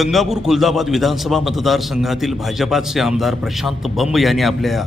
गंगापूर खुलदाबाद विधानसभा मतदारसंघातील भाजपाचे आमदार प्रशांत बंब यांनी आपल्या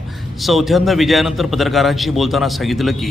चौथ्यांदा विजयानंतर पत्रकारांशी बोलताना सांगितलं की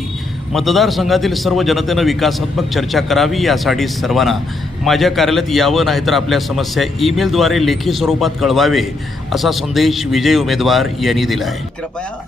मतदारसंघातील सर्व जनतेनं विकासात्मक चर्चा करावी यासाठी सर्वांना माझ्या कार्यालयात यावं नाहीतर आपल्या समस्या ईमेलद्वारे लेखी स्वरूपात कळवावे असा संदेश विजयी उमेदवार यांनी दिला आहे कृपया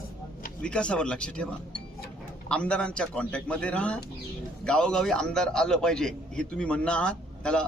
विकासावर लक्ष ठेवा. आमदारांच्या कॉन्टॅक्टमध्ये राहा. गावोगावी आमदार आलं पाहिजे हे तुम्ही म्हणणं आहात. त्याला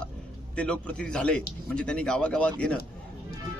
ते लोकप्रतिनिधी झाले म्हणजे त्यांनी गावागावात येणं.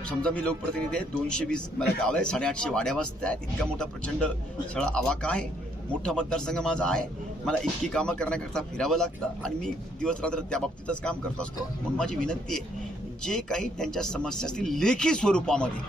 समजा मी लोकप्रतिनिधी आहे दोनशे वीस मला गाव आहे साडेआठशे वाड्या वस्त्या आहेत इतका मोठा प्रचंड सगळा आवाका आहे मोठा मतदारसंघ माझा आहे. मला इतकी कामं करण्याकरता फिरावं लागतं आणि मी दिवस रात्र त्या बाबतीतच काम करत असतो. म्हणून माझी विनंती आहे जे काही त्यांच्या समस्या असतील लेखी स्वरूपामध्ये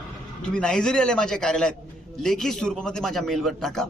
तुम्ही नाही जरी आले माझ्या कार्यालयात लेखी स्वरूपामध्ये माझ्या मेलवर टाका.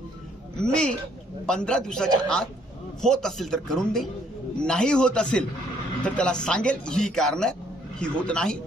मी पंधरा दिवसाच्या आत होत असेल तर करून देईन नाही होत असेल तर त्याला सांगेल ही कारणं ही होत नाही.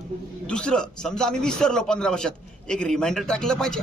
दुसरं समजा आम्ही विसरलो पंधरा वर्षात एक रिमाइंडर टाकलं पाहिजे.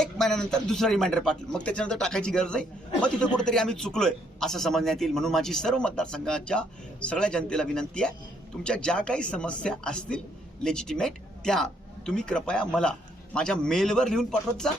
एक महिन्यानंतर दुसरं रिमाइंडर पाठलं. मग त्याच्यानंतर टाकायची गरज नाही. मग तिथे कुठेतरी आम्ही चुकलोय असं समजण्यात येईल. म्हणून माझी सर्व मतदारसंघाच्या सगळ्या जनतेला विनंती आहे तुमच्या ज्या काही समस्या असतील लेजिटिमेट त्या तुम्ही कृपया मला माझ्या मेलवर लिहून पाठवत जा.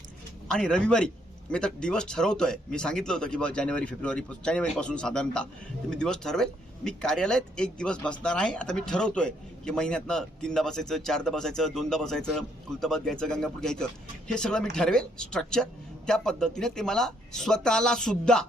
आणि रविवारी मी तर दिवस ठरवतोय. मी सांगितलं होतं की बाबा जानेवारी फेब्रुवारी जानेवारीपासून साधारणतः मी दिवस ठरवेल. मी कार्यालयात एक दिवस बसणार आहे. आता मी ठरवतोय की महिन्यातनं तीनदा बसायचं चारदा बसायचं दोनदा बसायचं कुलताबाद घ्यायचं गंगापूर घ्यायचं. हे सगळं मी ठरवेल स्ट्रक्चर त्या पद्धतीने ते मला स्वतःला सुद्धा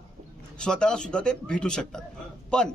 स्वतःला सुद्धा ते भेटू शकतात. पण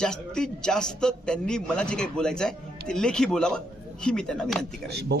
जास्तीत जास्त त्यांनी मला जे काही बोलायचं आहे ते लेखी बोलावं ही मी त्यांना विनंती करेन.